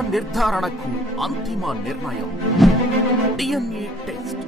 నిర్ధారణకు అంతిమ నిర్ణయం. DNA test.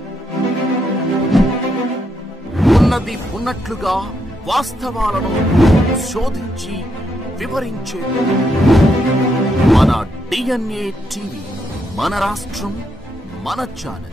ఉన్నది ఉన్నట్లుగా వాస్తవాలను శోధించి వివరించే మన డిఎన్ఏ టీవీ మన రాష్ట్రం మన ఛానల్.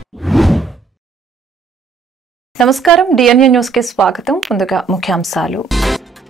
నమస్కారం. డిఎన్ఏ న్యూస్కి స్వాగతం. ముందుగా ముఖ్యాంశాలు.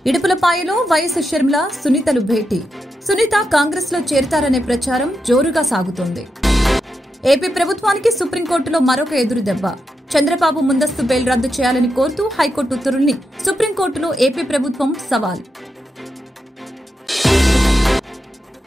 ఇడుపులపాయలో వైఎస్ షర్మిల సునీతలు భేటీ. సునీత కాంగ్రెస్లో చేరతారనే ప్రచారం జోరుగా సాగుతోంది. ఏపీ ప్రభుత్వానికి సుప్రీంకోర్టులో మరొక ఎదురుదెబ్బ చంద్రబాబు ముందస్తు బెయిల్ రద్దు చేయాలని కోరుతూ హైకోర్టు ఉత్తర్వుల్ని సుప్రీంకోర్టులో ఏపీ ప్రభుత్వం సవాల్.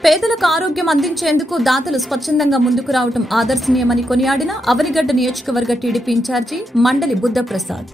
పేదలకు ఆరోగ్యం అందించేందుకు దాతలు స్వచ్ఛందంగా ముందుకు రావడం ఆదర్శనీయమని కొనియాడిన అవనిగడ్డ నియోజకవర్గ టీడీపీ ఇన్ఛార్జి మండలి బుద్ధప్రసాద్.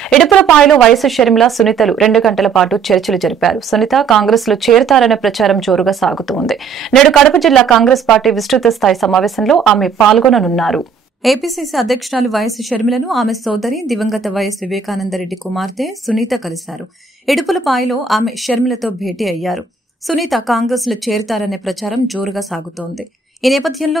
ఇడుపులపాయలో వయసు షర్మిల సునీతలు రెండు గంటల పాటు చర్చలు జరిపారు. సునీత కాంగ్రెస్లో చేరతారనే ప్రచారం జోరుగా సాగుతోంది. నేడు కడప జిల్లా కాంగ్రెస్ పార్టీ విస్తృత స్థాయి సమావేశంలో ఆమె పాల్గొననున్నారు. ఏపీసీసీ అధ్యక్షురాలు వైఎస్ షర్మిలను ఆమె సోదరి దివంగత వైఎస్ వివేకానందరెడ్డి కుమార్తె సునీత కలిశారు. ఇడుపులపాయలో ఆమె షర్మిలతో భేటీ అయ్యారు. సునీత కాంగ్రెస్లో చేరుతారనే ప్రచారం జోరుగా సాగుతోంది. ఈ నేపథ్యంలో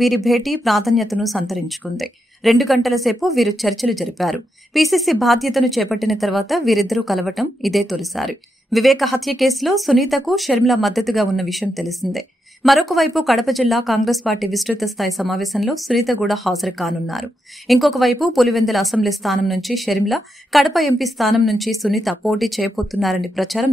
వీరి భేటీ ప్రాధాన్యతను సంతరించుకుంది. రెండు గంటల సేపు వీరు చర్చలు జరిపారు. పీసీసీ బాధ్యతను చేపట్టిన తర్వాత వీరిద్దరూ కలవటం ఇదే తొలిసారి. వివేక హత్య కేసులో సునీతకు షర్మిల మద్దతుగా ఉన్న విషయం తెలిసిందే. మరొకవైపు కడప జిల్లా కాంగ్రెస్ పార్టీ విస్తృత స్థాయి సమావేశంలో సునీత కూడా హాజరు కానున్నారు. ఇంకొక వైపు పులివెందుల అసెంబ్లీ స్థానం నుంచి షర్మిల కడప ఎంపీ స్థానం నుంచి సునీత పోటీ చేయబోతున్నారని ప్రచారం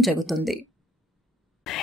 జరుగుతుంది.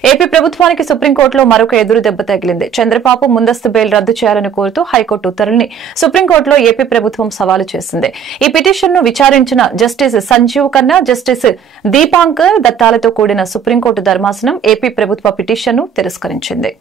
ఏపీ ప్రభుత్వానికి సుప్రీంకోర్టులో మరొక ఎదురు దెబ్బ తగిలింది. చంద్రబాబు ముందస్తు బెయిల్ రద్దు చేయాలని కోరుతూ హైకోర్టు ఉత్తర్వుల్ని సుప్రీంకోర్టులో ఏపీ ప్రభుత్వం సవాలు చేసింది. ఈ పిటిషన్ను విచారించిన జస్టిస్ సంజీవ్ ఖన్నా జస్టిస్ దీపాంకర్ దత్తాలతో కూడిన సుప్రీంకోర్టు ధర్మాసనం ఏపీ ప్రభుత్వ పిటిషన్ను తిరస్కరించింది.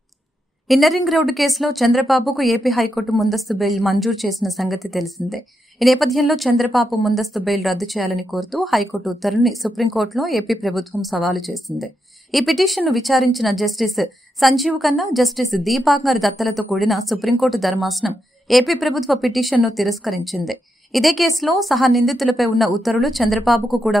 ఇన్నరింగ్ రోడ్డు కేసులో చంద్రబాబుకు ఏపీ హైకోర్టు ముందస్తు బెయిల్ మంజూరు చేసిన సంగతి తెలిసిందే. ఈ నేపథ్యంలో చంద్రబాబు ముందస్తు బెయిల్ రద్దు చేయాలని కోరుతూ హైకోర్టు ఉత్తర్వుని సుప్రీంకోర్టులో ఏపీ ప్రభుత్వం సవాలు చేసింది. ఈ పిటిషన్ను విచారించిన జస్టిస్ సంజీవ్ ఖన్నా జస్టిస్ దీపాంగర్ దత్తలతో కూడిన సుప్రీంకోర్టు ధర్మాసనం ఏపీ ప్రభుత్వ పిటిషన్ను తిరస్కరించింది. ఇదే కేసులో సహా నిందితులపై ఉన్న ఉత్తర్వులు చంద్రబాబుకు కూడా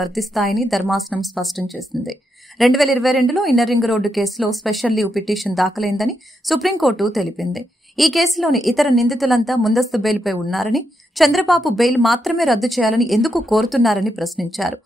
వర్తిస్తాయని ధర్మాసనం స్పష్టం చేసింది. రెండు వేల ఇరవై రెండులో ఇన్నర్ రింగ్ రోడ్డు కేసులో స్పెషల్ లీవ్ పిటిషన్ దాఖలైందని సుప్రీంకోర్టు తెలిపింది. ఈ కేసులోని ఇతర నిందితులంతా ముందస్తు బెయిల్పై ఉన్నారని చంద్రబాబు బెయిల్ మాత్రమే రద్దు చేయాలని ఎందుకు కోరుతున్నారని ప్రశ్నించారు.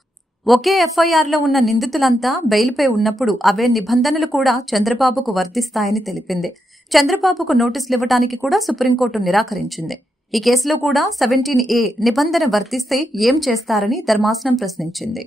ఒకే ఎఫ్ఐఆర్లో ఉన్న నిందితులంతా బెయిల్పై ఉన్నప్పుడు అవే నిబంధనలు కూడా చంద్రబాబుకు వర్తిస్తాయని తెలిపింది. చంద్రబాబుకు నోటీసులు ఇవ్వడానికి కూడా సుప్రీంకోర్టు నిరాకరించింది. ఈ కేసులో కూడా సెవెంటీన్ ఏ నిబంధన వర్తిస్తే ఏం చేస్తారని ధర్మాసనం ప్రశ్నించింది.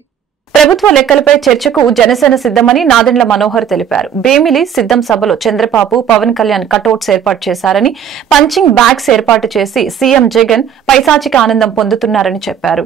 ప్రభుత్వ లెక్కలపై చర్చకు జనసేన సిద్దమని నాదెండ్ల మనోహర్ తెలిపారు. భీమిలి సిద్దం సభలో చంద్రబాబు పవన్ కళ్యాణ్ కటౌట్స్ ఏర్పాటు చేశారని పంచింగ్ బ్యాగ్స్ ఏర్పాటు చేసి సీఎం జగన్ పైశాచిక ఆనందం పొందుతున్నారని చెప్పారు.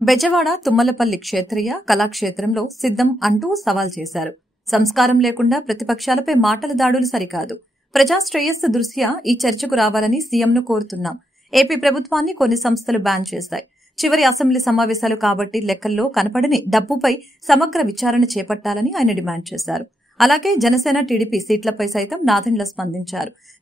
బెజవాడ తుమ్మలపల్లి క్షేత్రీయ కళాక్షేత్రంలో సిద్దం అంటూ సవాల్ చేశారు. సంస్కారం లేకుండా ప్రతిపక్షాలపై మాటల దాడులు సరికాదు. ప్రజా శ్రేయస్సు దృష్ట్యా ఈ చర్చకు రావాలని సీఎంను కోరుతున్నాం. ఏపీ ప్రభుత్వాన్ని కొన్ని సంస్థలు బ్యాన్ చేశాయి చివరి అసెంబ్లీ సమావేశాలు కాబట్టి లెక్కల్లో కనపడని డబ్బుపై సమగ్ర విచారణ చేపట్టాలని ఆయన డిమాండ్ చేశారు. అలాగే జనసేన టీడీపీ సీట్లపై సైతం నాదెండ్ల స్పందించారు.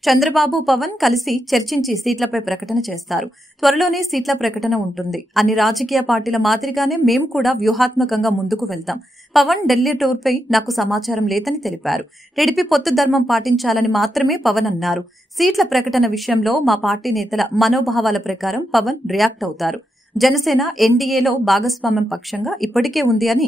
చంద్రబాబు పవన్ కలిసి చర్చించి సీట్లపై ప్రకటన చేస్తారు. త్వరలోనే సీట్ల ప్రకటన ఉంటుంది. అన్ని రాజకీయ పార్టీల మాదిరిగానే మేము కూడా వ్యూహాత్మకంగా ముందుకు వెళ్తాం. పవన్ ఢిల్లీ టూర్పై నాకు సమాచారం లేదని తెలిపారు. టీడీపీ పొత్తు ధర్మం పాటించాలని మాత్రమే పవన్ అన్నారు. సీట్ల ప్రకటన విషయంలో మా పార్టీ నేతల మనోభావాల ప్రకారం పవన్ రియాక్ట్ అవుతారు. జనసేన ఎన్డీఏలో భాగస్వామ్యం పక్షంగా ఇప్పటికే ఉంది అని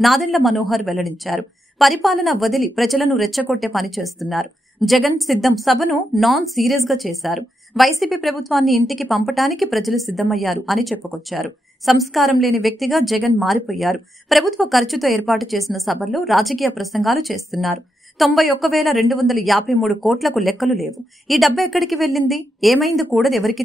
నాదెండ్ల మనోహర్ వెల్లడించారు. పరిపాలన వదిలి ప్రజలను రెచ్చగొట్టే పని చేస్తున్నారు. జగన్ సిద్దం సభను నాన్ సీరియస్గా చేశారు. వైసీపీ ప్రభుత్వాన్ని ఇంటికి పంపటానికి ప్రజలు సిద్దమయ్యారు అని చెప్పుకొచ్చారు. సంస్కారం లేని వ్యక్తిగా జగన్ మారిపోయారు. ప్రభుత్వ ఖర్చుతో ఏర్పాటు చేసిన సభల్లో రాజకీయ ప్రసంగాలు చేస్తున్నారు. తొంభై ఒక్క వేల రెండు వందల యాభై మూడు కోట్లకు లెక్కలు లేవు. ఈ డబ్బు ఎక్కడికి వెళ్ళింది? ఏమైంది కూడా ఎవరికీ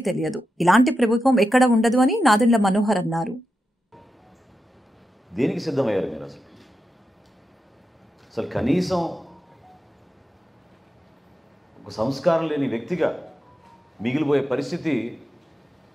తెలియదు. ఇలాంటి ప్రభుత్వం ఎక్కడ ఉండదు అని నాదెండ్ల మనోహర్ అన్నారు. దీనికి సిద్ధమయ్యారు మీరు అసలు. అసలు కనీసం ఒక సంస్కారం లేని వ్యక్తిగా మిగిలిపోయే పరిస్థితి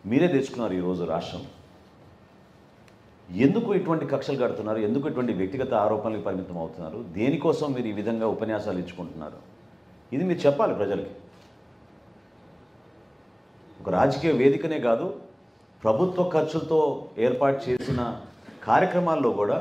మీరే తెచ్చుకున్నారు ఈరోజు రాష్ట్రం ఎందుకు ఇటువంటి కక్షలు కడుతున్నారు? ఎందుకు ఇటువంటి వ్యక్తిగత ఆరోపణలకు పరిమితం అవుతున్నారు? దేనికోసం మీరు ఈ విధంగా ఉపన్యాసాలు ఇచ్చుకుంటున్నారు? ఇది మీరు చెప్పాలి ప్రజలకి. ఒక రాజకీయ వేదికనే కాదు ప్రభుత్వ ఖర్చులతో ఏర్పాటు చేసిన కార్యక్రమాల్లో కూడా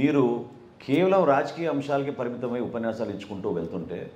మీరు కేవలం రాజకీయ అంశాలకి పరిమితమై ఉపన్యాసాలు ఇచ్చుకుంటూ వెళ్తుంటే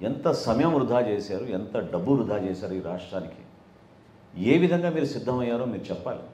ఎంత సమయం వృధా చేశారు ఎంత డబ్బు వృధా చేశారు ఈ రాష్ట్రానికి? ఏ విధంగా మీరు సిద్ధమయ్యారో మీరు చెప్పాలి.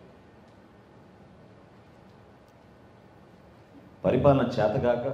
పరిపాలన చేతగాక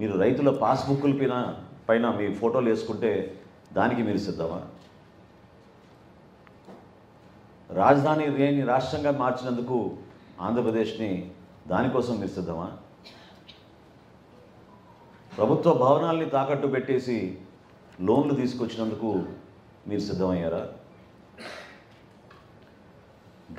మీరు రైతుల పాస్బుక్కుల పైన పైన మీ ఫోటోలు వేసుకుంటే దానికి మీరు సిద్ధమా? రాజధాని లేని రాష్ట్రంగా మార్చినందుకు ఆంధ్రప్రదేశ్ని దానికోసం మీరు సిద్ధమా? ప్రభుత్వ భవనాల్ని తాకట్టు పెట్టేసి లోన్లు తీసుకొచ్చినందుకు మీరు సిద్ధమయ్యారా?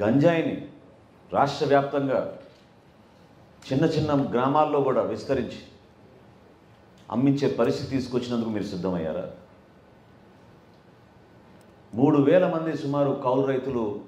గంజాయిని రాష్ట్ర వ్యాప్తంగా చిన్న చిన్న గ్రామాల్లో కూడా విస్తరించి అమ్మించే పరిస్థితి తీసుకొచ్చినందుకు మీరు సిద్ధమయ్యారా? మూడు వేల మంది సుమారు కౌలు రైతులు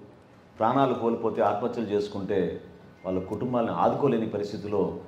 ప్రాణాలు కోల్పోతే ఆత్మహత్యలు చేసుకుంటే వాళ్ళ కుటుంబాలను ఆదుకోలేని పరిస్థితిలో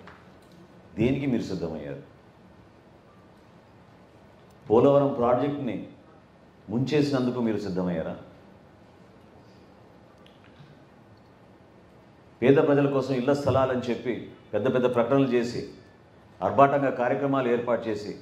దేనికి మీరు సిద్ధమయ్యారు? పోలవరం ప్రాజెక్ట్ని ముంచేసినందుకు మీరు సిద్ధమయ్యారా? పేద ప్రజల కోసం ఇళ్ళ స్థలాలని చెప్పి పెద్ద పెద్ద ప్రకటనలు చేసి అర్భాటంగా కార్యక్రమాలు ఏర్పాటు చేసి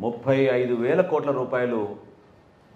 ముప్పై ఐదు వేల కోట్ల రూపాయలు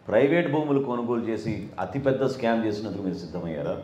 ప్రైవేట్ భూములు కొనుగోలు చేసి అతిపెద్ద స్కామ్ చేసినందుకు మీరు సిద్ధమయ్యారా?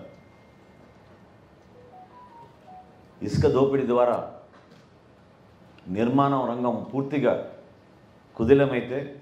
ఇసుక దోపిడీ ద్వారా నిర్మాణం రంగం పూర్తిగా కుదిలమైతే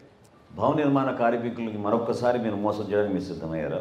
భవన నిర్మాణ కార్మికులకి మరొకసారి మీరు మోసం చేయడానికి మీరు సిద్ధమయ్యారా?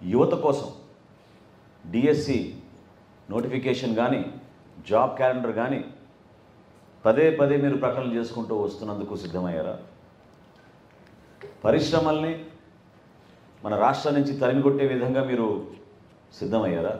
యువత కోసం డిఎస్సి నోటిఫికేషన్ కానీ జాబ్ క్యాలెండర్ కానీ పదే పదే మీరు ప్రకటనలు చేసుకుంటూ వస్తున్నందుకు సిద్ధమయ్యారా? పరిశ్రమల్ని మన రాష్ట్రం నుంచి తరిమికొట్టే విధంగా మీరు సిద్ధమయ్యారా?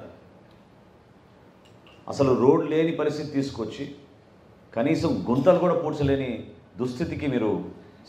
అసలు రోడ్ లేని పరిస్థితి తీసుకొచ్చి కనీసం గుంతలు కూడా పూడ్చలేని దుస్థితికి మీరు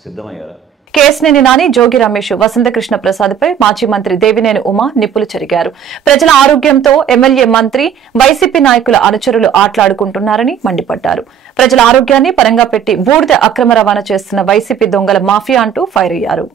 సిద్ధమయ్యారా? కేసినేని నాని జోగి రమేష్ వసంతకృష్ణ ప్రసాద్ పై మాజీ మంత్రి దేవినేని ఉమా నిప్పులు చెరిగారు. ప్రజల ఆరోగ్యంతో ఎమ్మెల్యే మంత్రి వైసీపీ నాయకుల అనుచరులు ఆట్లాడుకుంటున్నారని మండిపడ్డారు. ప్రజల ఆరోగ్యాన్ని పరంగా పెట్టి బూడిద అక్రమ రవాణా చేస్తున్న వైసీపీ దొంగల మాఫియా అంటూ ఫైర్ అయ్యారు.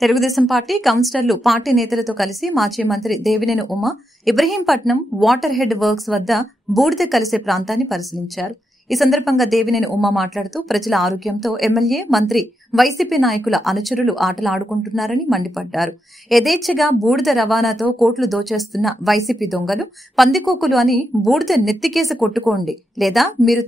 తెలుగుదేశం పార్టీ కౌన్సిలర్లు పార్టీ నేతలతో కలిసి మాజీ మంత్రి Devineni Uma Ibrahimpatnam water head works వద్ద బూడిద కలిసే ప్రాంతాన్ని పరిశీలించారు. ఈ సందర్భంగా దేవినేని ఉమ మాట్లాడుతూ ప్రజల ఆరోగ్యంతో ఎమ్మెల్యే మంత్రి వైసీపీ నాయకుల అనుచరులు ఆటలాడుకుంటున్నారని మండిపడ్డారు. యథేచ్ఛగా బూడిద రవాణాతో కోట్లు దోచేస్తున్న వైసీపీ దొంగలు పందికోకులు అని బూడిద నెత్తికేసి కొట్టుకోండి లేదా మీరు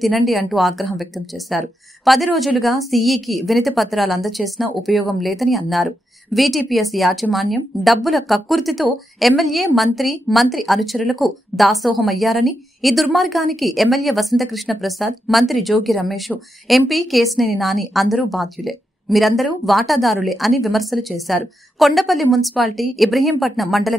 తినండి అంటూ ఆగ్రహం వ్యక్తం చేశారు. పది రోజులుగా సీఈకి వినతి పత్రాలు అందజేసినా ఉపయోగం లేదని అన్నారు. వీటీపీఎస్ యాజమాన్యం డబ్బుల కక్కుర్తితో ఎమ్మెల్యే మంత్రి మంత్రి అనుచరులకు దాసోహమయ్యారని ఈ దుర్మార్గానికి ఎమ్మెల్యే వసంతకృష్ణ ప్రసాద్ మంత్రి జోగి రమేష్ ఎంపీ కేశినేని నాని అందరూ బాధ్యులే. మీరందరూ వాటాదారులే అని విమర్శలు చేశారు. కొండపల్లి మున్సిపాలిటీ ఇబ్రహీంపట్నం మండల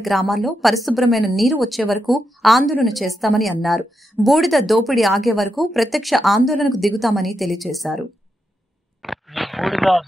గ్రామాల్లో పరిశుభ్రమైన నీరు వచ్చే వరకు ఆందోళన చేస్తామని అన్నారు. బూడిద దోపిడీ ఆగే వరకు ప్రత్యక్ష ఆందోళనకు దిగుతామని తెలియజేశారు.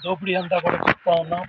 దోపిడీ అంతా కూడా చెప్తా ఉన్నాం.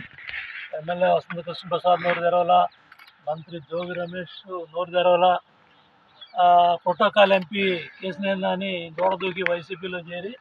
ఎమ్మెల్యే వసంత కృష్ణప్రసాద్ నోరు తెరవల మంత్రి జోగి రమేష్ నోరు తెరవల. పుట్టకాల ఎంపీ కేసినేని అని దూడ దూకి వైసీపీలో చేరి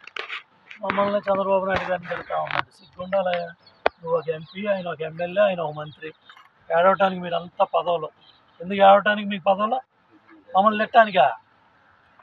మమ్మల్ని చంద్రబాబు నాయుడు గారిని పెడతా ఉన్నాడు. సిగ్గుండాల నువ్వు ఒక ఎంపీ ఆయన ఒక ఎమ్మెల్యే ఆయన ఒక మంత్రి. ఏడవటానికి మీరు అంత పదవులు. ఎందుకు ఏడవటానికి మీకు పదవులు? మమ్మల్ని నెట్టానికా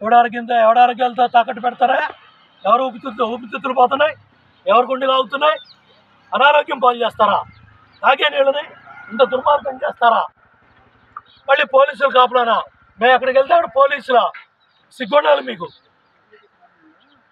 ఎవడారికింత ఎవడారికెళ్తా తాకట్టు పెడతారా? ఎవరు ఊపితిత్తులు ఊపితిత్తులు పోతున్నాయి? ఎవరి గుండెలు ఆగుతున్నాయి? అనారోగ్యం పాలు చేస్తారా? తాగే నీళ్ళని ఇంత దుర్మార్గం చేస్తారా? మళ్ళీ పోలీసులు కాపులానా? మేము అక్కడికి వెళ్తే అక్కడ పోలీసుల? సిగ్గుండాలి మీకు.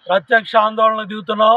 ప్రత్యక్ష ఆందోళన దిగుతున్నాం.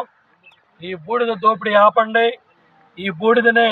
ఈ బూడిద దోపిడీ ఆపండి. ఈ బూడిదనే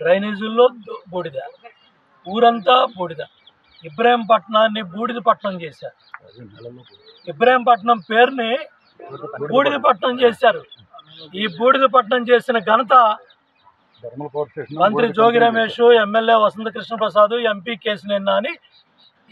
డ్రైనేజీల్లో బూడిద. ఊరంతా బూడిద. ఇబ్రాహీంపట్నాన్ని బూడిద పట్టణం చేశారు. ఇబ్రాహీంపట్నం పేరుని బూడిద పట్టణం చేశారు. ఈ బూడిద పట్టణం చేసిన ఘనత మంత్రి జోగి రమేష్ ఎమ్మెల్యే వసంత కృష్ణ ప్రసాద్ ఎంపీ కేసినేని నాని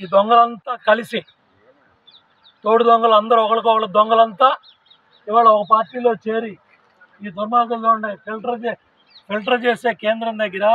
ఈ దొంగలంతా కలిసి తోడు దొంగలు అందరూ ఒకరికొకరు దొంగలంతా ఇవాళ ఒక పార్టీలో చేరి ఈ దుర్మార్గంలో ఉండే ఫిల్టర్ చే ఫిల్టర్ చేసే కేంద్రం దగ్గర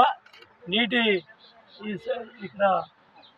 నీటి ఈ ఇక్కడ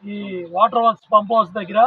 ఈ వాటర్ వర్క్స్ పంప్ హౌస్ దగ్గర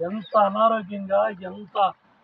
ఎంత అనారోగ్యంగా ఎంత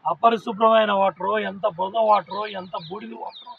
అపరిశుభ్రమైన వాటరు ఎంత బురద వాటరు ఎంత బూడిద వాటరు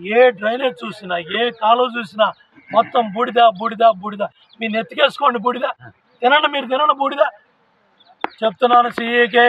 ఏ డ్రైనేజ్ చూసినా ఏ కాలువ చూసినా మొత్తం బూడిద బూడిద బూడిద. మీరు నెత్తికేసుకోండి బూడిద. తినండి మీరు తినండి బూడిద. చెప్తున్నాను సీఏకే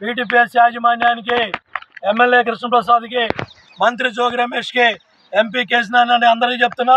పీటీపీఎస్ యాజమాన్యానికి ఎమ్మెల్యే కృష్ణప్రసాద్కి మంత్రి జోగి రమేష్కి ఎంపీ కేసినాని అందరికీ చెప్తున్నా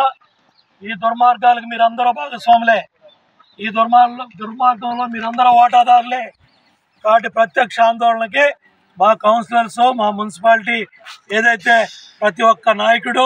ఈ దుర్మార్గాలకు మీరందరూ భాగస్వాములే. ఈ దుర్మార్గ దుర్మార్గంలో మీరందరూ వాటాదారులే. కాబట్టి ప్రత్యక్ష ఆందోళనకి మా కౌన్సిలర్స్ మా మున్సిపాలిటీ ఏదైతే ప్రతి ఒక్క నాయకుడు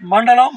మండలం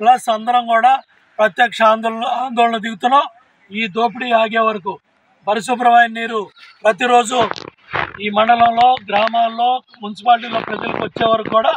ప్లస్ అందరం కూడా ప్రత్యక్ష ఆందోళన ఆందోళన దిగుతున్నాం. ఈ దోపిడీ ఆగే వరకు పరిశుభ్రమైన నీరు ప్రతిరోజు ఈ మండలంలో గ్రామాల్లో మున్సిపాలిటీలో ప్రజలకు వచ్చే వరకు కూడా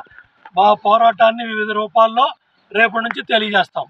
మా పోరాటాన్ని వివిధ రూపాల్లో రేపటి నుంచి తెలియజేస్తాం.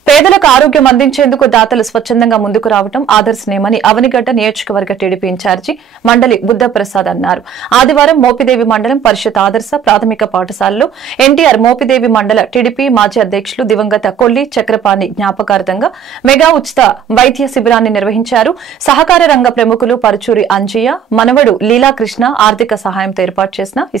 పేదలకు ఆరోగ్యం అందించేందుకు దాతలు స్వచ్ఛందంగా ముందుకు రావడం ఆదర్శనీయమని అవనిగడ్డ నియోజకవర్గ టీడీపీ ఇన్ఛార్జి మండలి బుద్ధప్రసాద్ అన్నారు. ఆదివారం మోపిదేవి మండలం పరిషత్ ఆదర్శ ప్రాథమిక పాఠశాలలో ఎన్టీఆర్ మోపిదేవి మండల టీడీపీ మాజీ అధ్యక్షులు దివంగత కొల్లి చక్రపాణి జ్ఞాపకార్థంగా మెగా ఉచిత వైద్య శిబిరాన్ని నిర్వహించారు. సహకార రంగ ప్రముఖులు పరుచూరి అంజయ్య మనవడు లీలాకృష్ణ ఆర్థిక సహాయంతో ఏర్పాటు చేసిన ఈ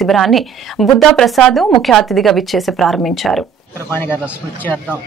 శిబిరాన్ని బుద్ధప్రసాద్ ముఖ్య అతిథిగా విచ్చేసి ప్రారంభించారు. చక్రపాణి గారి స్మృత్యార్థం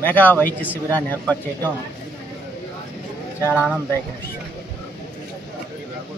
మెగా వైద్య శిబిరాన్ని ఏర్పాటు చేయడం చాలా ఆనందదాయక విషయం.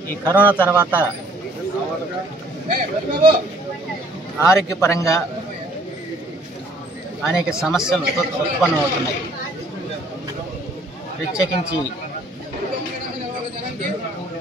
ఈ కరోనా తర్వాత ఆరోగ్యపరంగా అనేక సమస్యలు ఉత్- ఉత్పన్నమవుతున్నాయి. ప్రత్యేకించి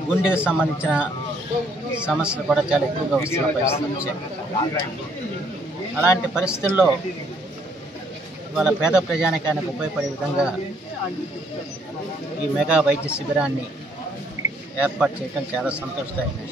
గుండెకు సంబంధించిన సమస్యలు కూడా చాలా ఎక్కువగా వస్తున్న పరిస్థితి అలాంటి పరిస్థితుల్లో వాళ్ళ పేద ప్రజానికానికి ఉపయోగపడే విధంగా ఈ మెగా వైద్య శిబిరాన్ని ఏర్పాటు చేయడం చాలా సంతోషదాయకం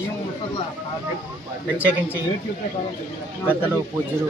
ప్రత్యేకించి పెద్దలు పూజ్యులు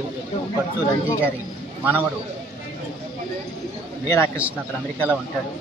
పట్టు రంజీ గారి మనవడు వీరాకృష్ణ అతను అమెరికాలో ఉంటాడు.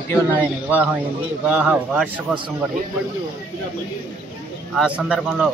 ఇటీవల ఆయన వివాహం అయింది. వివాహ వార్షికోత్సవం కూడా ఆ సందర్భంలో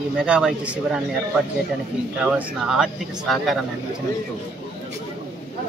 ఈ మెగా వైద్య శిబిరాన్ని ఏర్పాటు చేయడానికి కావాల్సిన ఆర్థిక సహకారాన్ని అందించినందుకు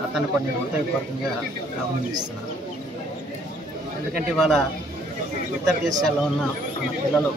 అతను కొన్ని హృదయపూర్వకంగా అభినందిస్తున్నాను. ఎందుకంటే ఇవాళ ఇతర దేశాల్లో ఉన్న మన పిల్లలు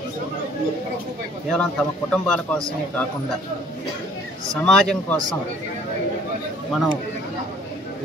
కేవలం తమ కుటుంబాల కోసమే కాకుండా సమాజం కోసం మనం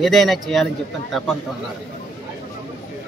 ఏదైనా చేయాలని చెప్పిన తపంతో ఉన్నారు.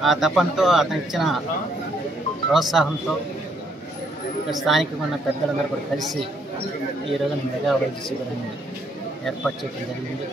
ఆ తపంతో అతను ఇచ్చిన ప్రోత్సాహంతో ఇక్కడ స్థానికంగా ఉన్న పెద్దలందరూ కూడా కలిసి ఈ రోజున మెగా వైద్య శిబిరాన్ని ఏర్పాటు చేయడం జరిగింది.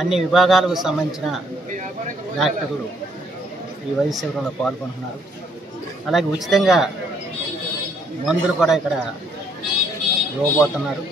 అన్ని విభాగాలకు సంబంధించిన డాక్టర్లు ఈ వైద్య శిబిరంలో పాల్గొంటున్నారు. అలాగే ఉచితంగా మందులు కూడా ఇక్కడ ఇవ్వబోతున్నారు.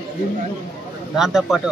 దాంతోపాటు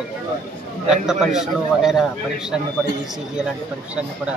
రక్త పరీక్షలు వగైరా పరీక్షలన్నీ కూడా ఈసీజీ ఇలాంటి పరీక్షలన్నీ కూడా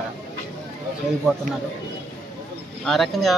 చేయబోతున్నారు. ఆ రకంగా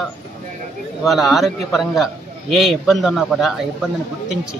ఇవాళ ఆరోగ్యపరంగా ఏ ఇబ్బంది ఉన్నా కూడా ఆ ఇబ్బందిని గుర్తించి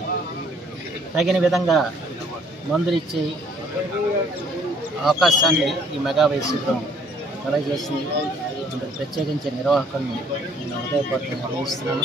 తగిన విధంగా మందులు ఇచ్చే అవకాశాన్ని ఈ మెగా వైసీపీ కలగజేసింది అందుకు ప్రత్యేకించి నిర్వాహకులను నేను హృదయపూర్వకంగా నిర్వహిస్తున్నాను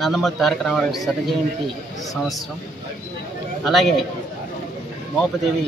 నందమూరి తారక రామారావు శత జయంతి సంవత్సరం. అలాగే మోపదేవి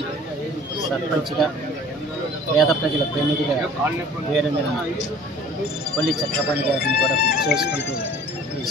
సర్పంచ్గా పేద ప్రజల ప్రతినిధిగా పేరు మీద కొల్లి చక్రపాణి గారిని కూడా గుర్తు చేసుకుంటూ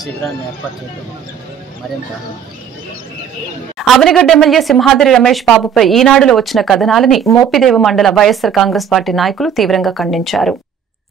శిబిరాన్ని ఏర్పాటు చేయడం మరింత అవనిగడ్డ ఎమ్మెల్యే సింహాద్రి రమేష్ బాబుపై ఈనాడులో వచ్చిన కథనాలని మోపిదేవ మండల వైఎస్సార్ కాంగ్రెస్ పార్టీ నాయకులు తీవ్రంగా ఖండించారు.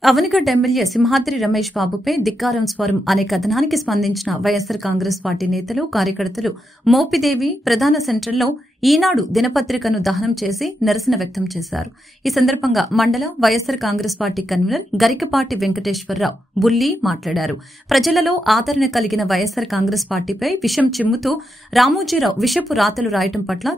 అవనిగడ్డ ఎమ్మెల్యే సింహాద్రి రమేష్ బాబుపై ధిక్కారం స్వరం అనే కథనానికి స్పందించిన వైఎస్సార్ కాంగ్రెస్ పార్టీ నేతలు కార్యకర్తలు మోపిదేవి ప్రధాన సెంటర్లో ఈనాడు దినపత్రికను దహనం చేసి నిరసన వ్యక్తం చేశారు. ఈ సందర్భంగా మండల YSR Congress party convener Garikapati Venkateswara Rao Bulli మాట్లాడారు. ప్రజలలో ఆదరణ కలిగిన వైఎస్సార్ కాంగ్రెస్ పార్టీపై విషం చిమ్ముతూ రామోజీరావు విషపు రాతలు రాయటం పట్ల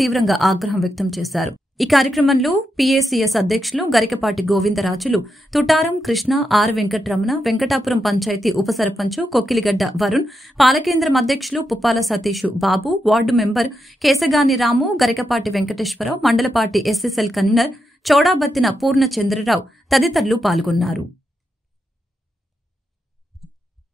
తీవ్రంగా ఆగ్రహం వ్యక్తం చేశారు. ఈ కార్యక్రమంలో పీఏసీఎస్ అధ్యక్షులు గరికపాటి గోవిందరాజులు తుటారం కృష్ణ ఆర్ వెంకటరమణ వెంకటాపురం పంచాయతీ ఉప సర్పంచ్ కొక్కిలిగడ్డ వరుణ్ పాలకేంద్రం అధ్యక్షులు Puppala Satish Babu ward member Kesagani Ramu Garikapati Venkateswara Rao Mandalapati SSL convener Chowdabattina Purna Chandra Rao తదితరులు పాల్గొన్నారు.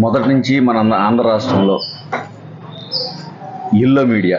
మొదటి నుంచి మన ఆంధ్ర రాష్ట్రంలో ఇల్లో మీడియా.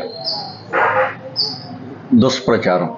దుష్ప్రచారం.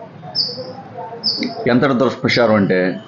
ఎంతటి దుష్ప్రచారం అంటే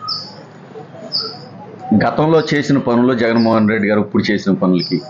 గతంలో చేసిన పనులు జగన్మోహన్ రెడ్డి గారు ఇప్పుడు చేసిన పనులకి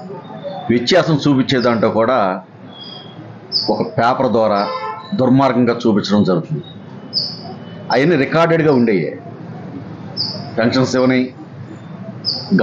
వ్యత్యాసం చూపించే దాంట్లో కూడా ఒక పేపర్ ద్వారా దుర్మార్గంగా చూపించడం జరుగుతుంది. అవన్నీ రికార్డెడ్గా ఉండేవి పెన్షన్స్ ఇవ్వని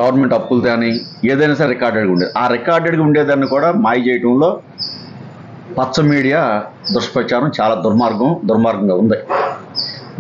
గవర్నమెంట్ అప్పులు కానీ ఏదైనా సరే రికార్డెడ్గా ఉండేది. ఆ రికార్డెడ్గా ఉండేదాన్ని కూడా మాయ చేయడంలో పచ్చ మీడియా దుష్ప్రచారం చాలా దుర్మార్గం దుర్మార్గంగా ఉంది.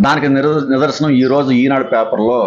దానికి నిర నిదర్శనం ఈరోజు ఈనాడు పేపర్లో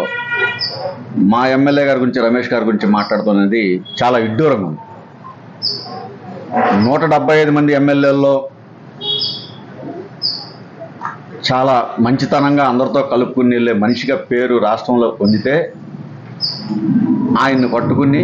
మా ఎమ్మెల్యే గారి గురించి రమేష్ గారి గురించి మాట్లాడుతున్నది చాలా ఇడ్డూరంగా ఉంది. నూట డెబ్బై ఐదు మంది ఎమ్మెల్యేల్లో చాలా మంచితనంగా అందరితో కలుపుకుని వెళ్ళే మనిషిగా పేరు రాష్ట్రంలో పొందితే ఆయన్ని పట్టుకుని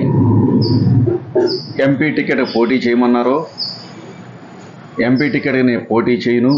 ఎంపీ టికెట్ పోటీ చేయమన్నారు. ఎంపీ టికెట్ నేను పోటీ చేయను.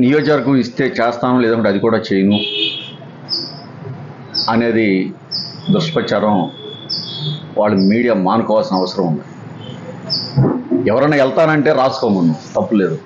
నియోజకవర్గం ఇస్తే చేస్తాను లేదంటే అది కూడా చేయను అనేది దుష్ప్రచారం. వాళ్ళు మీడియా మానుకోవాల్సిన అవసరం ఉంది. ఎవరైనా వెళ్తానంటే రాసుకోమను తప్పులేదు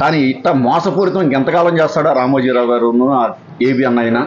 కానీ ఇట్ట మోసపూరితం ఇంకెంతకాలం చేస్తాడా రామోజీరావు గారు? ఏబి అన్నైనా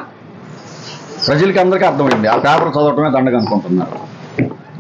ప్రజలకి అందరికీ అర్థమైంది. ఆ పేపర్ చదవటమే దండగ అనుకుంటున్నారు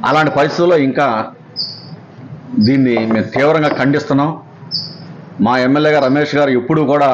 అలాంటి పరిస్థితుల్లో ఇంకా దీన్ని మేము తీవ్రంగా ఖండిస్తున్నాం. మా ఎమ్మెల్యే గారు రమేష్ గారు ఎప్పుడూ కూడా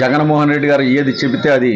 జగన్మోహన్ రెడ్డి గారు ఏది చెబితే అది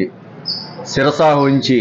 శిరసాహించి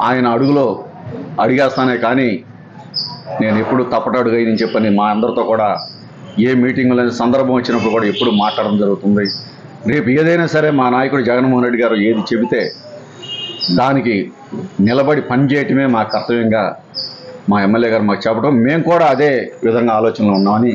ఆయన అడుగులో అడిగేస్తానే కానీ నేను ఎప్పుడు తప్పటడుగైని చెప్పని మా అందరితో కూడా ఏ మీటింగ్లో సందర్భం వచ్చినప్పుడు కూడా ఎప్పుడు మాట్లాడడం జరుగుతుంది. రేపు ఏదైనా సరే మా నాయకుడు జగన్మోహన్ రెడ్డి గారు ఏది చెబితే దానికి నిలబడి పనిచేయటమే మా కర్తవ్యంగా మా ఎమ్మెల్యే గారు మాకు చెప్పడం మేము కూడా అదే విధంగా ఆలోచనలో ఉన్నామని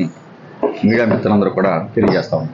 మీడియా మిత్రులందరూ కూడా తెలియజేస్తాం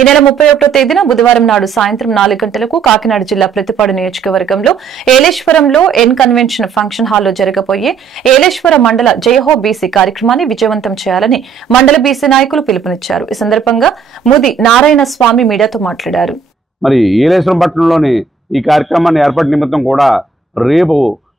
ఈ నెల ముప్పై ఒకటో తేదీన బుధవారం నాడు సాయంత్రం నాలుగు గంటలకు కాకినాడ జిల్లా ప్రతిపాడు నియోజకవర్గంలో ఏలేశ్వరంలో ఎన్ కన్వెన్షన్ ఫంక్షన్ హాల్లో జరగబోయే ఏలేశ్వర మండల జయహో బీసీ కార్యక్రమాన్ని విజయవంతం చేయాలని మండల బీసీ నాయకులు పిలుపునిచ్చారు. ఈ సందర్భంగా ముది నారాయణ స్వామి మీడియాతో మాట్లాడారు. మరి ఏలేశ్వరం పట్టణంలోని ఈ కార్యక్రమాన్ని ఏర్పాటు నిమిత్తం కూడా రేపు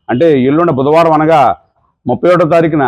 అంటే ఎల్లుండి బుధవారం అనగా ముప్పై ఒకటో తారీఖున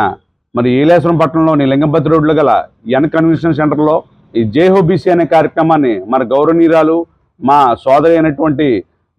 మరి ఏలేశ్వరం పట్టణంలోని లింగంపతి రోడ్లో గల ఎన్ కన్వెన్షన్ సెంటర్లో ఈ జేహోబీసీ అనే కార్యక్రమాన్ని మన గౌరవనీయురాలు మా సోదరి అయినటువంటి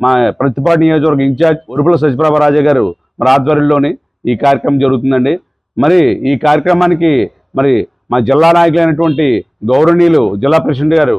మా ప్రతిపాటి నియోజకవర్గ ఇన్ఛార్జ్ ఉరుపుల సత్యప్రభ రాజా గారు మరి ఆధ్వర్యంలోని ఈ కార్యక్రమం జరుగుతుందండి. మరి ఈ కార్యక్రమానికి మరి మా జిల్లా నాయకులైనటువంటి గౌరవనీయులు జిల్లా ప్రెసిడెంట్ గారు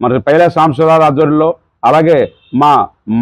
మరి పైలా సాంబశివరావు ఆధ్వర్యంలో అలాగే మా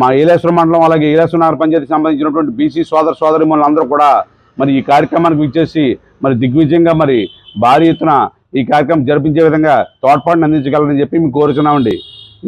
మా ఏలేశ్వరం మండలం అలాగే ఏలేశ్వరం నగర పంచాయతీకి సంబంధించినటువంటి బీసీ సోదర సోదరి అందరూ కూడా మరి ఈ కార్యక్రమానికి విచ్చేసి మరి దిగ్విజయంగా మరి భారీ ఎత్తున ఈ కార్యక్రమం జరిపించే విధంగా తోడ్పాటును అందించగలరని చెప్పి మేము కోరుచున్నామండి.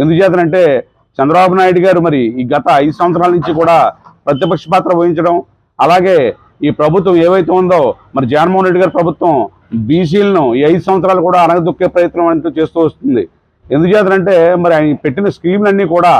ఎందుచేతనంటే చంద్రబాబు నాయుడు గారు మరి ఈ గత ఐదు సంవత్సరాల నుంచి కూడా ప్రతిపక్ష పాత్ర వహించడం అలాగే ఈ ప్రభుత్వం ఏవైతే ఉందో మరి జగన్మోహన్ రెడ్డి గారి ప్రభుత్వం బీసీలను ఈ ఐదు సంవత్సరాలు కూడా అనగదొక్కే ప్రయత్నం అంటూ చేస్తూ వస్తుంది. ఎందుచేతనంటే మరి ఆయన పెట్టిన స్కీములన్నీ కూడా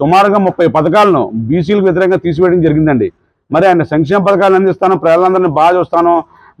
సుమారుగా ముప్పై పథకాలను బీసీలకు వ్యతిరేకంగా తీసివేయడం జరిగిందండి. మరి ఆయన సంక్షేమ పథకాలు అందిస్తాను ప్రజలందరినీ బాగా చూస్తాను.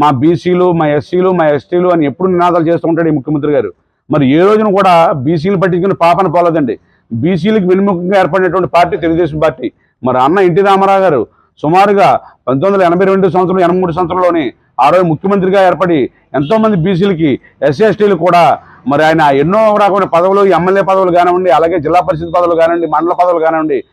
మా బీసీలు మా ఎస్సీలు మా ఎస్టీలు అని ఎప్పుడు నినాదాలు చేస్తూ ఉంటాడు ఈ ముఖ్యమంత్రి గారు. మరి ఏ రోజున కూడా బీసీలు పట్టించుకుని పాపన పోలేదండి. బీసీలకు వెనుముఖంగా ఏర్పడినటువంటి పార్టీ తెలుగుదేశం పార్టీ. మరి అన్న ఎన్టీ రామారావు గారు సుమారుగా పంతొమ్మిది వందల ఎనభై రెండు సంవత్సరం ఎనభై మూడు సంవత్సరంలోనే ఆ రోజు ముఖ్యమంత్రిగా ఏర్పడి ఎంతో మంది బీసీలకి ఎస్సీ ఎస్టీలు కూడా మరి ఆయన ఎన్నో రకమైన పదవులు ఎమ్మెల్యే పదవులు కానివ్వండి అలాగే జిల్లా పరిషత్ పదవులు కానివ్వండి మండల పదవులు కానివ్వండి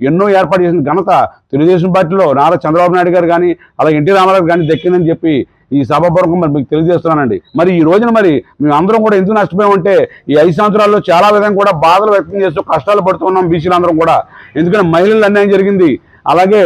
ఎన్నో ఏర్పాటు చేసిన ఘనత తెలుగుదేశం పార్టీలో నారా చంద్రబాబు నాయుడు గారు కానీ అలాగే ఎన్టీ రామారావు కానీ దక్కిందని చెప్పి ఈ సభాపూర్వకం మరి మీకు తెలియజేస్తున్నానండి. మరి ఈ రోజున మరి మేము అందరం కూడా ఎందుకు నష్టపోయామంటే ఈ ఐదు సంవత్సరాల్లో చాలా విధంగా కూడా బాధలు వ్యక్తం చేస్తూ కష్టాలు పడుతున్నాం బీసీలు అందరం కూడా. ఎందుకంటే మహిళలు అన్యాయం జరిగింది. అలాగే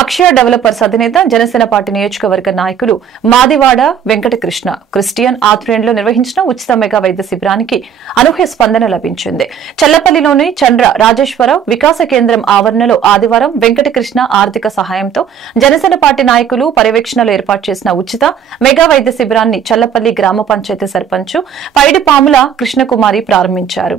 అక్షయ డెవలపర్స్ అధినేత జనసేన పార్టీ నియోజకవర్గ నాయకులు మాదివాడ వెంకటకృష్ణ క్రిస్టియన్ ఆధ్వర్యంలో నిర్వహించిన ఉచిత మెగా వైద్య శిబిరానికి అనూహ్య స్పందన లభించింది. చల్లపల్లిలోని చంద్ర రాజేశ్వర వికాస కేంద్రం ఆవరణలో ఆదివారం వెంకటకృష్ణ ఆర్థిక సహాయంతో జనసేన పార్టీ నాయకులు పర్యవేక్షణలో ఏర్పాటు చేసిన ఉచిత మెగా వైద్య శిబిరాన్ని చల్లపల్లి గ్రామ పంచాయతీ సర్పంచ్ పైడిపాముల కృష్ణకుమారి ప్రారంభించారు.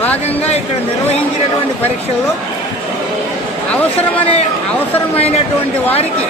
భాగంగా ఇక్కడ నిర్వహించినటువంటి పరీక్షల్లో అవసరమనే అవసరమైనటువంటి వారికి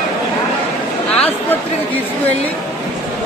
ఆసుపత్రికి తీసుకువెళ్ళి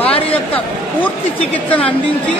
వారి యొక్క పూర్తి చికిత్సను అందించి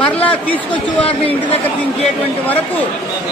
మరలా తీసుకొచ్చి వారిని ఇంటి దగ్గర దించేటువంటి వరకు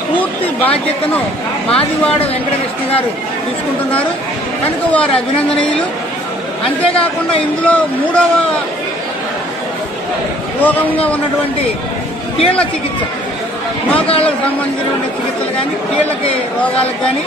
పూర్తి బాధ్యతను మాదివాడ వెంకటకృష్ణ గారు తీసుకుంటున్నారు. కనుక వారు అభినందనీయులు. అంతేకాకుండా ఇందులో మూడవ రోగంగా ఉన్నటువంటి కీళ్ళ చికిత్స. మోకాళ్ళకు సంబంధించిన చికిత్సలు కానీ కీళ్ళకి రోగాలకు కానీ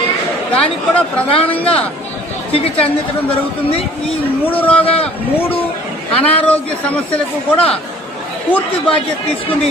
దానికి కూడా ప్రధానంగా చికిత్స అందించడం జరుగుతుంది. ఈ మూడు రోగ మూడు అనారోగ్య సమస్యలకు కూడా పూర్తి బాధ్యత తీసుకుని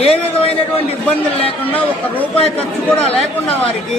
ఏ విధమైనటువంటి ఇబ్బందులు లేకుండా ఒక రూపాయి ఖర్చు కూడా లేకుండా వారికి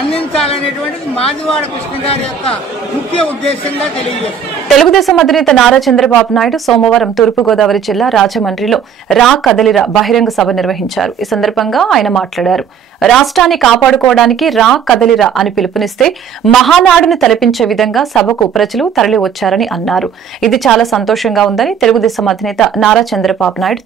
అందించాలనేటువంటిది మాదివాడ కృష్ణ గారి యొక్క ముఖ్య ఉద్దేశంగా తెలియజేస్తుంది తెలుగుదేశం అధినేత నారా చంద్రబాబు నాయుడు సోమవారం తూర్పుగోదావరి జిల్లా రాజమండ్రిలో రా కదలిరా బహిరంగ సభ నిర్వహించారు. ఈ సందర్భంగా ఆయన మాట్లాడారు. రాష్ట్రాన్ని కాపాడుకోవడానికి రా కదలిరా అని పిలుపునిస్తే మహానాడుని తలపించే విధంగా సభకు ప్రజలు తరలి వచ్చారని అన్నారు. ఇది చాలా సంతోషంగా ఉందని తెలుగుదేశం అధినేత నారా చంద్రబాబు నాయుడు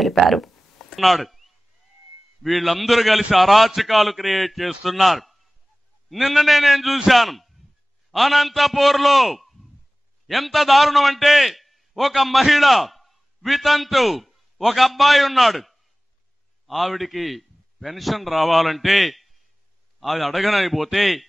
తెలిపారు. వీళ్ళందరూ కలిసి అరాచకాలు క్రియేట్ చేస్తున్నారు. నిన్ననే నేను చూశాను. అనంతపూర్లో ఎంత దారుణం అంటే ఒక మహిళ వితంతు ఒక అబ్బాయి ఉన్నాడు. ఆవిడికి పెన్షన్ రావాలంటే అది అడగనని పోతే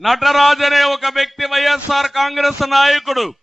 నటరాజ్ అనే ఒక వ్యక్తి వైఎస్ఆర్ కాంగ్రెస్ నాయకుడు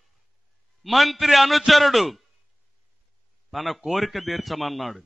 మంత్రి అనుచరుడు తన కోరిక తీర్చమన్నాడు.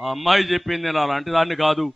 ఆ అమ్మాయి చెప్పింది నేను అలాంటి దాన్ని కాదు.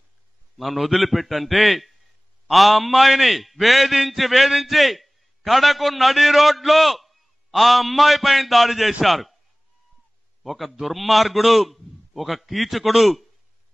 నన్ను వదిలిపెట్టంటే ఆ అమ్మాయిని వేధించి వేధించి కడకు నడి రోడ్లో ఆ అమ్మాయి పైన దాడి చేశారు. ఒక దుర్మార్గుడు ఒక కీచకుడు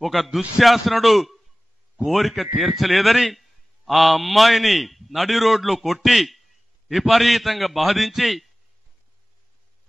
ఒక దుశ్శాసనుడు కోరిక తీర్చలేదని ఆ అమ్మాయిని నడి రోడ్లో కొట్టి విపరీతంగా బాధించి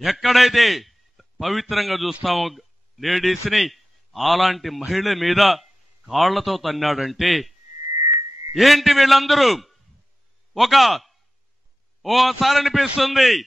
ఎక్కడైతే పవిత్రంగా చూస్తామో లేడీస్ని అలాంటి మహిళ మీద కాళ్ళతో తన్నాడంటే ఏంటి వీళ్ళందరూ? ఒక ఓసారి అనిపిస్తుంది.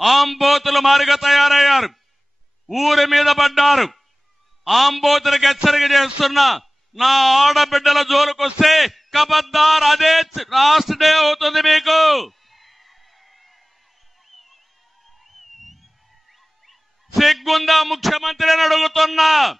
ఆంబోతులు మారిగా తయారయ్యారు. ఊరి మీద పడ్డారు. ఆంబోతులకు హెచ్చరిక చేస్తున్న నా ఆడబిడ్డల జోలుకొస్తే కబద్దార్ అదే లాస్ట్ డే అవుతుంది మీకు. సిగ్గుందా ముఖ్యమంత్రి అని అడుగుతున్నా?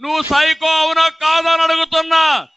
నువ్వు సైకో అవునా కాదని అని అడుగుతున్నా?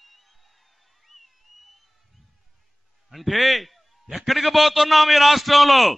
అంటే ఎక్కడికి పోతున్నాం ఈ రాష్ట్రంలో?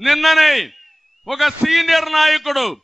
నిన్ననే ఒక సీనియర్ నాయకుడు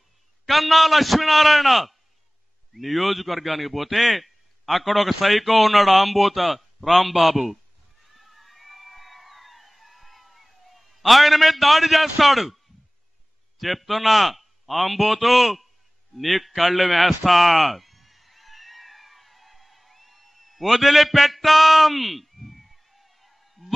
కన్నా లక్ష్మీనారాయణ నియోజకవర్గానికి పోతే అక్కడ ఒక సైకో ఉన్నాడు ఆంబోత రాంబాబు. ఆయన మీద దాడి చేస్తాడు. చెప్తున్నా ఆంబోతు నీ కళ్ళు వేస్తా. వదిలిపెట్టాం.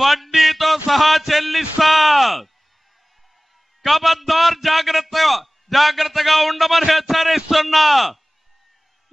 వడ్డీతో సహా చెల్లిస్తా. కబద్దార్ జాగ్రత్త జాగ్రత్తగా ఉండమని హెచ్చరిస్తున్నా.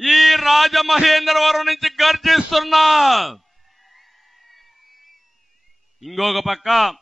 ఈ రాజమహేంద్రవరం నుంచి గర్జిస్తున్నా. ఇంకొక పక్క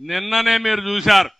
నిన్ననే మీరు చూశారు.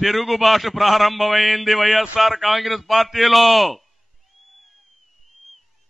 తెలుగు భాష ప్రారంభమైంది వైఎస్ఆర్ కాంగ్రెస్ పార్టీలో.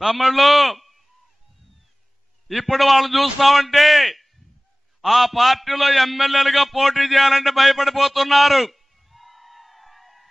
తమిళ్ళు ఇప్పుడు వాళ్ళు చూస్తామంటే ఆ పార్టీలో ఎమ్మెల్యేలుగా పోటీ చేయాలంటే భయపడిపోతున్నారు.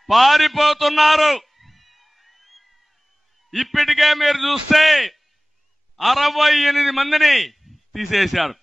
పారిపోతున్నారు. ఇప్పటికే మీరు చూస్తే అరవై ఎనిమిది మందిని తీసేశారు.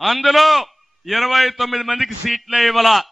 అందులో ఇరవై తొమ్మిది మందికి సీట్లే ఇవ్వాల.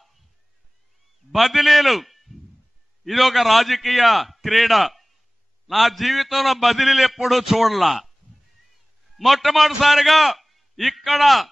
బదిలీలు. ఇది ఒక రాజకీయ క్రీడ. నా జీవితంలో బదిలీలు ఎప్పుడూ చూడలా. మొట్టమొదటిసారిగా ఇక్కడ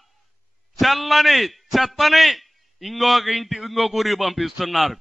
చెల్లని చెత్తని ఇంకొక ఇంటి ఇంకొక ఊరికి పంపిస్తున్నారు.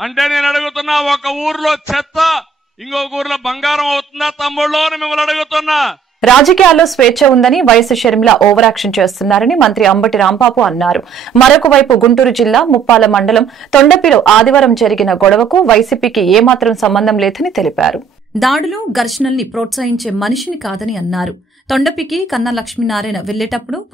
అంటే నేను అడుగుతున్నా ఒక ఊర్లో చెత్త ఇంకొక ఊర్లో బంగారం అవుతుందా? తమ్ముళ్ళు మిమ్మల్ని అడుగుతున్నా. రాజకీయాల్లో స్వేచ్ఛ ఉందని వైఎస్ షర్మిల ఓవరాక్షన్ చేస్తున్నారని మంత్రి అంబటి రాంబాబు అన్నారు. మరొక వైపు గుంటూరు జిల్లా ముప్పాల మండలం తొండపిలో ఆదివారం జరిగిన గొడవకు వైసీపీకి ఏమాత్రం సంబంధం లేదని తెలిపారు. దాడులు ఘర్షణల్ని ప్రోత్సహించే మనిషిని కాదని అన్నారు. తొండపికి కన్నా లక్ష్మీనారాయణ వెళ్ళేటప్పుడు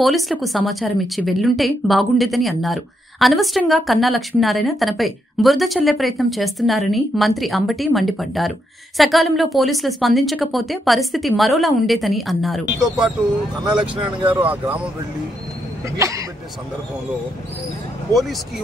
పోలీసులకు సమాచారం ఇచ్చి వెళ్ళుంటే బాగుండేదని అన్నారు. అనవసరంగా కన్నా లక్ష్మీనారాయణ తనపై బురద చల్లే ప్రయత్నం చేస్తున్నారని మంత్రి అంబటి మండిపడ్డారు. సకాలంలో పోలీసులు స్పందించకపోతే పరిస్థితి మరోలా ఉండేదని అన్నారు. పోలీసుకి సందర్భంలో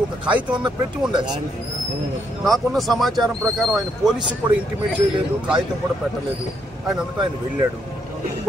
ఒక కాగితం అన్న పెట్టి ఉండాల్సింది. నాకున్న సమాచారం ప్రకారం ఆయన పోలీసు కూడా ఇంటిమేట్ చేయలేదు కాగితం కూడా పెట్టలేదు. ఆయన అంతటా ఆయన వెళ్ళాడు.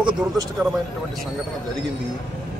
ఒక దురదృష్టకరమైనటువంటి సంఘటన జరిగింది.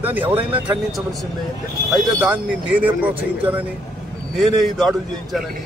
దాన్ని ఎవరైనా ఖండించవలసిందే. అయితే దాన్ని నేనే ప్రోత్సహించానని నేనే ఈ దాడులు చేయించానని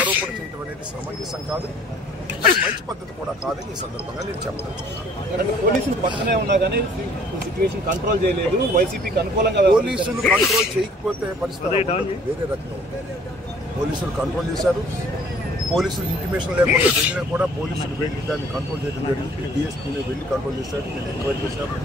ఆరోపణ చేయడం అనేది సమంజసం కాదు. మంచి పద్ధతి కూడా కాదని ఈ సందర్భంగా నేను చెప్పదలుచుకున్నాను. పోలీసులు పక్కనే ఉన్నా కానీ సిచ్యువేషన్ కంట్రోల్ చేయలేదు. వైసీపీకి అనుకూలంగా పోలీసులు కంట్రోల్ చేయకపోతే పరిస్థితి? వేరే రకంగా ఉంటుంది. పోలీసులు కంట్రోల్ చేశారు. పోలీసులు ఇంటిమేషన్ లేకుండా వెళ్ళినా కూడా పోలీసులు వెళ్ళి దాన్ని కంట్రోల్ చేయడం జరిగింది. డిఎస్పీని వెళ్ళి కంట్రోల్ చేశారు నేను ఎంక్వైరీ చేశాను.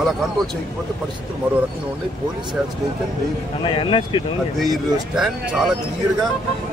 అలా కంట్రోల్ చేయకపోతే పరిస్థితులు మరో రకంగా ఉన్నాయి. Police has taken their stand చాలా క్లియర్గా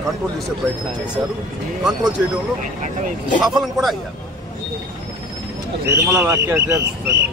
కంట్రోల్ చేసే ప్రయత్నం చేశారు. కంట్రోల్ చేయడంలో సఫలం కూడా అయ్యారు. షర్మిల వ్యాఖ్యలు చేస్తారు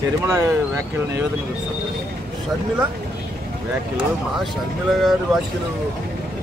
షర్మిల వ్యాఖ్యలను ఏ విధంగా చూస్తారు? షర్మిల? వ్యాఖ్యలు? మా షర్మిల గారి వ్యాఖ్యలు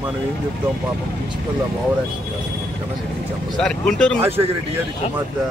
మనం ఏం చెప్తాం పాపం? ప్రిన్సిపల్ ఓవర్ యాక్షన్ చేస్తున్నాం. సార్, గుంటూరు- రాజశేఖర రెడ్డి గారి కుమార్తె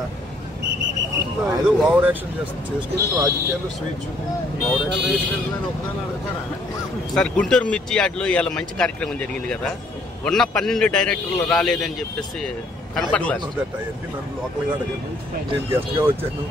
ఏదో ఓవర్ యాక్షన్ చేసుకుని రాజకీయాల్లో స్వేచ్ఛ ఓవర్ యాక్షన్ సార్ గుంటూరు మిర్చి యార్డ్లో ఇవాళ మంచి కార్యక్రమం జరిగింది కదా? ఉన్న పన్నెండు డైరెక్టర్లు రాలేదని చెప్పేసి కనపడలేదు. నన్ను లోకల్గా అడగండి నేను గెస్ట్గా వచ్చాను.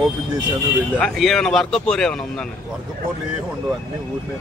ఓపెన్ చేశాను వెళ్ళాను. ఏమైనా వర్గపోరు ఏమైనా ఉందని వర్గపోర్లు ఏమి ఉండవు. అన్ని ఊరినే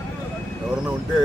ఎవరైనా ఉంటే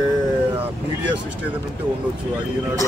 మీడియా సృష్టి ఏదైనా ఉంటే ఉండొచ్చు. ఆ ఈనాడు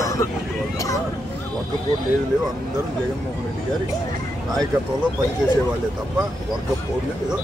వర్గపోర్లు ఏమి లేవు అందరూ జగన్మోహన్ రెడ్డి గారి నాయకత్వంలో పనిచేసే వాళ్ళే తప్ప వర్గపోర్లు ఏదో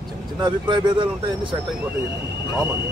చిన్న చిన్న అభిప్రాయ భేదాలు ఉంటాయి అన్ని సెట్ అయిపోతాయి. కామన్.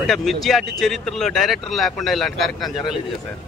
అంటే మిర్చి చరిత్రలో డైరెక్టర్ లేకుండా ఇలాంటి కార్యక్రమం జరగలేదు కదా సార్?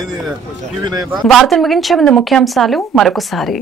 ఏది? TV nine? వార్తలు ముగించే ముందు ముఖ్యాంశాలు మరొకసారి.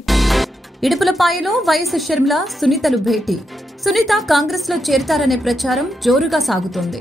ఇడుపులపాయలో వైఎస్ షర్మిల సునీతలు భేటీ. సునీత కాంగ్రెస్లో చేరతారనే ప్రచారం జోరుగా సాగుతోంది.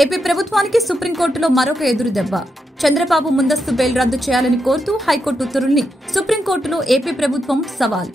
ఏపీ ప్రభుత్వానికి సుప్రీంకోర్టులో మరొక ఎదురుదెబ్బ చంద్రబాబు ముందస్తు బెయిల్ రద్దు చేయాలని కోరుతూ హైకోర్టు ఉత్తర్వుల్ని సుప్రీంకోర్టులో ఏపీ ప్రభుత్వం సవాల్.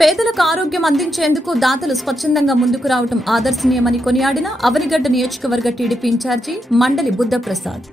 పేదలకు ఆరోగ్యం అందించేందుకు దాతలు స్వచ్ఛందంగా ముందుకు రావడం ఆదర్శనీయమని కొనియాడిన అవనిగడ్డ నియోజకవర్గ టీడీపీ ఇన్ఛార్జి మండలి బుద్ధప్రసాద్.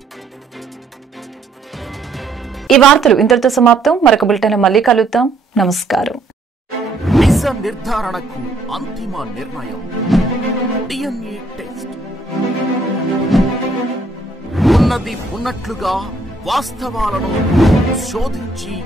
ఈ వార్తలు ఇంతటితో సమాప్తం. మరొక బులెటిన్ మళ్ళీ కలుద్దాం. నమస్కారం. నిజ నిర్ధారణకు అంతిమ నిర్ణయం. DNA test. ఉన్నది ఉన్నట్లుగా వాస్తవాలను శోధించి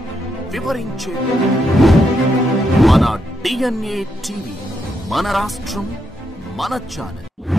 వివరించే మన డిఎన్ఏ టీవీ మన రాష్ట్రం మన ఛానల్.